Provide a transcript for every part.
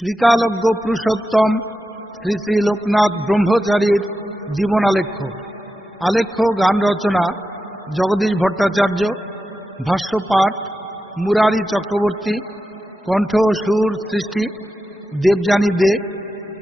ত্রিকালজ্ঞ পুরুষোত্তম শ্রী শ্রী লোকনাথ ব্রহ্মচারীর জীবন আলেখ্য আলেখ্য গান রচনা জগদীশ ভট্টাচার্য, ভাষ্যপাঠ মুরারি চক্রবর্তী, কণ্ঠ সুর সৃষ্টি দেবযানী দে,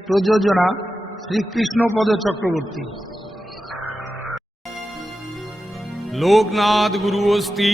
প্রযোজনা শ্রীকৃষ্ণপদ চক্রবর্তী। লোকনাথ গুরু অস্তি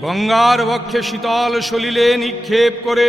গঙ্গার বক্ষে শীতল সলিলে নিক্ষেপ করে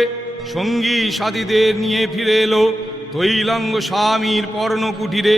সঙ্গী সাথীদের নিয়ে ফিরে এলো তৈলাঙ্গ স্বামীর পর্ণকুটিরে।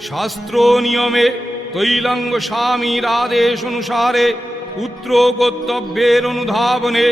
শাস্ত্র নিয়মে তৈলাঙ্গ স্বামীর আদেশ অনুসারে পুত্র কর্তব্যের অনুধাবনে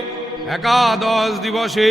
একাদশ দিবসে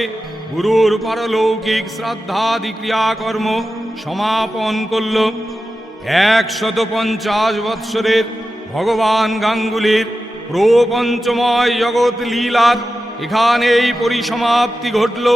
গুরুর পারলৌকিক শ্রাদ্ধাদি ক্রিয়াকর্ম সমাপন করল। একশত পঞ্চাশ বৎসরের ভগবান গাঙ্গুলির প্রপঞ্চময় জগৎ লীলার এখানেই পরিসমাপ্তি ঘটল।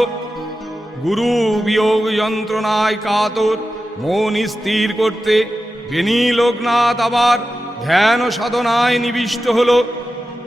গুরু বিয়োগ যন্ত্রণায় কাতর, মন স্থির করতে বেনী লোকনাথ আবার ধ্যান সাধনায় নিবিষ্ট হল।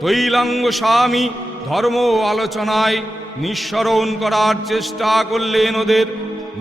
তৈলাঙ্গ স্বামী ধর্ম আলোচনায় নিঃসরণ করার চেষ্টা করলেন ওদের।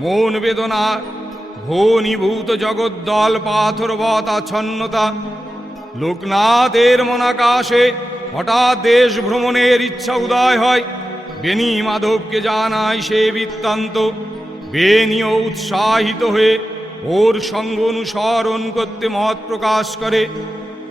মন বেদনা, ঘনীভূত জগদ্দল পাথরবত আচ্ছন্নতা লোকনাথের মনাকাশে হঠাৎ দেশ ভ্রমণের ইচ্ছা উদয় হয়। বেনি মাধবকে জানায় সে বৃত্তান্ত। বেনিও উৎসাহিত হয়ে ওর সঙ্গ অনুসরণ করতে মত প্রকাশ করে।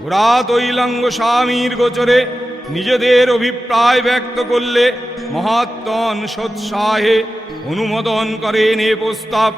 ওরা তৈলাঙ্গ স্বামীর গোচরে নিজেদের অভিপ্রায় ব্যক্ত করলে মহাত্মন সৎসাহে অনুমোদন করেন এ প্রস্তাব।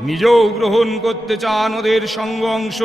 নিজেও গ্রহণ করতে চান ওদের সঙ্গ অংশ।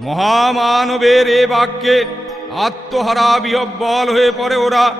মহামানবের এ বাক্যে আত্মহারা বিহব্বল হয়ে পড়ে ওরা।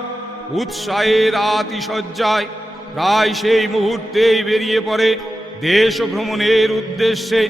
উৎসাহের আতিশয্যায় প্রায় সেই মুহূর্তেই বেরিয়ে পড়ে দেশ ভ্রমণের উদ্দেশ্যে।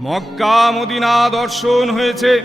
মক্কা মদিনা দর্শন হয়েছে।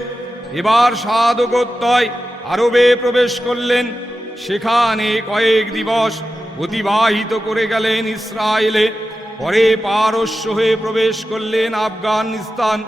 এবার সাধকত্বয় আরবে প্রবেশ করলেন। সেখানে কয়েক দিবস অতিবাহিত করে গেলেন ইসরায়েলে। পরে পারস্য হয়ে প্রবেশ করলেন আফগানিস্তান।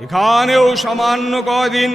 এখানেও সামান্য কদিন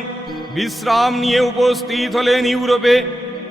বিশ্রাম নিয়ে উপস্থিত হলেন ইউরোপে।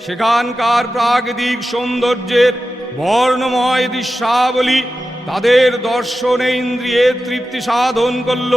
সেখানকার প্রাকৃতিক সৌন্দর্যের বর্ণময় দৃশ্যাবলী তাদের দর্শনে ইন্দ্রিয়ে তৃপ্তি সাধন করল।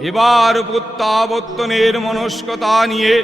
এবার প্রত্যাবর্তনের মনস্কতা নিয়ে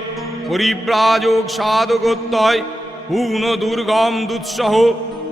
পরিব্রাজক সাধকত্বয় পূর্ণ দুর্গম দুঃসহ,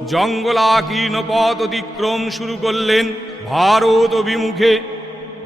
জঙ্গলাকীর্ণ পথ অতিক্রম শুরু করলেন ভারত অভিমুখে।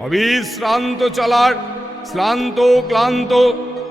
অবিশ্রান্ত চলার, শ্রান্ত ক্লান্ত,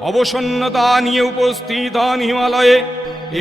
অবসন্নতা নিয়ে উপস্থিত হন হিমালয়ে।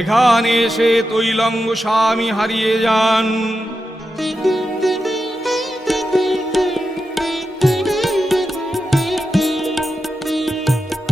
এখানে এসে তৈলঙ্গ স্বামী হারিয়ে যান।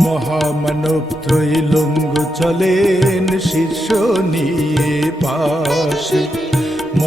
মহামানব ত্রৈলঙ্গ চলেন শীর্ষ নিয়ে পাশে।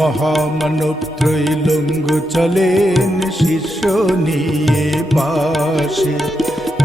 মহামানব ত্রৈলঙ্গ চলেন শীর্ষ নিয়ে পাশে।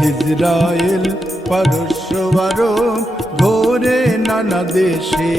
ইসরায়েল পারস্য আরব ঘোরে নানা দেশে।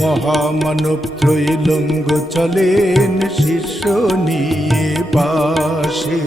মহামানব ত্রৈলঙ্গ চলেন শীর্ষ নিয়ে পাশে।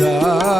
যায়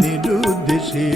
নিরুদ্দেশে।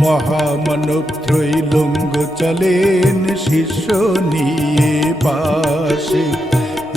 মহামানব ত্রৈলঙ্গ চলেন শিষ্য নিয়ে পাশে।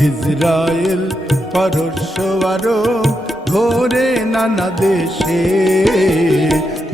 ইসরায়েল পারস্য আরব ঘোরে নানা দেশে।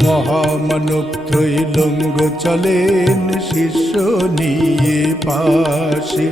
মহামানব ত্রৈলঙ্গ চলেন শিষ্য নিয়ে পাশে।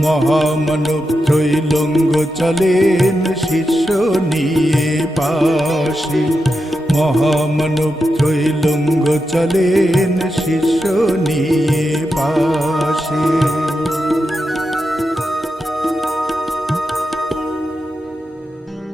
মহামানব ত্রৈলঙ্গ চলেন শিষ্য নিয়ে পাশে। মহামানব ত্রৈলঙ্গ চলেন শিষ্য নিয়ে পাশে।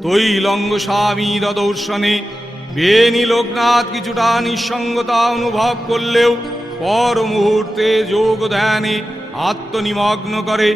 তৈলঙ্গ স্বামীর দর্শনে বেনি লোকনাথ কিছুটা নিঃসঙ্গতা অনুভব করলেও পর মুহূর্তে যোগ ধ্যানে আত্মনিমগ্ন করে।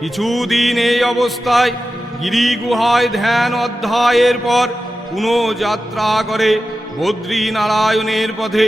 কিছুদিন এই অবস্থায় গিরি গুহায় ধ্যান অধ্যায়ের পর পুনঃ যাত্রা করে বদ্রী নারায়ণের পথে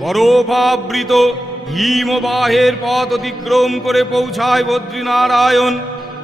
বরফাবৃত হিমবাহের পথ অতিক্রম করে পৌঁছায় বদ্রীনারায়ণ।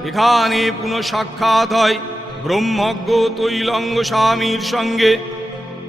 এখানে পুনঃ সাক্ষাৎ হয় ব্রহ্মজ্ঞ তৈলঙ্গ স্বামীর সঙ্গে।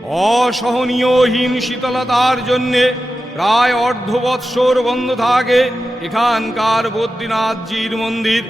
অসহনীয় হিম শীতলতার জন্যে প্রায় অর্ধ বৎসর বন্ধ থাকে এখানকার বদ্রীনাথজির মন্দির।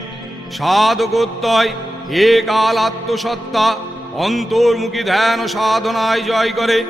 সাধকোত্তয় এ কাল আত্মসত্তা অন্তর্মুখী ধ্যান সাধনায় জয় করে।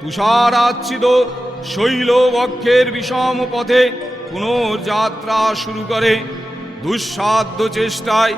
তুষার আচ্ছিত শৈল বক্ষের বিষম পথে পুনর্যাত্রা শুরু করে। দুঃসাধ্য চেষ্টায়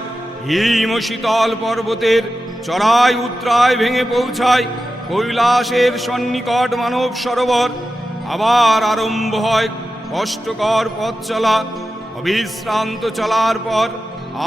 হিম শীতল পর্বতের চড়াই উত্তরায় ভেঙে পৌঁছায় কৈলাসের সন্নিকট মানব সরোবর। আবার আরম্ভ হয় কষ্টকর পথ চলা, অবিশ্রান্ত চলার পর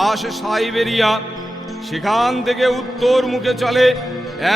আসে সাইবেরিয়া। সেখান থেকে উত্তর মুখে চলে,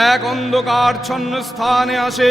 এক অন্ধকারচ্ছন্ন স্থানে আসে।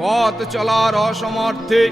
পথ চলার অসমর্থে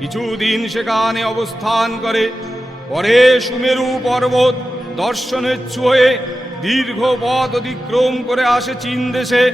কিছুদিন সেখানে অবস্থান করে। পরে সুমেরু পর্বত দর্শনেচ্ছু হয়ে দীর্ঘ পথ অতিক্রম করে আসে চীন দেশে।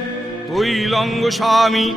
তৈলঙ্গ স্বামী,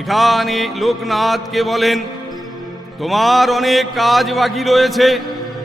এখানে লোকনাথকে বলেন, তোমার অনেক কাজ বাকি রয়েছে,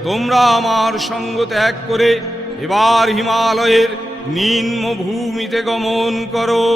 তোমরা আমার সঙ্গ ত্যাগ করে এবার হিমালয়ের নিম্ন ভূমিতে গমন করো।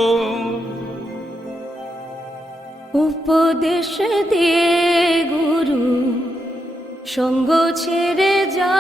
উপদেশ দে গুরু, সঙ্গ ছেড়ে যা।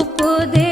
উপদেশ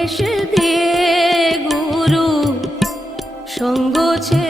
সঙ্গ ছেড়ে যা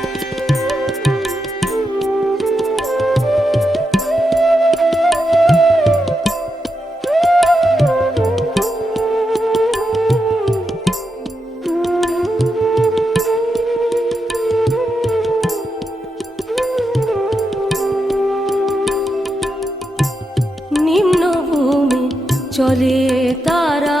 চলে তারা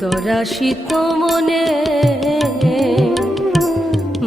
তোরা শীত মনে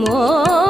মন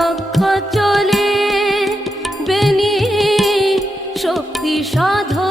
কামাখ্যা চলে বেনি শক্তি সাধনা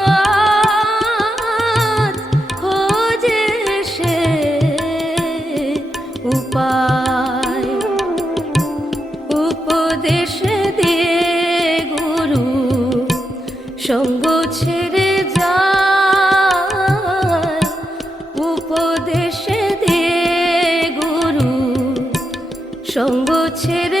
সঙ্গ ছেড়ে যায়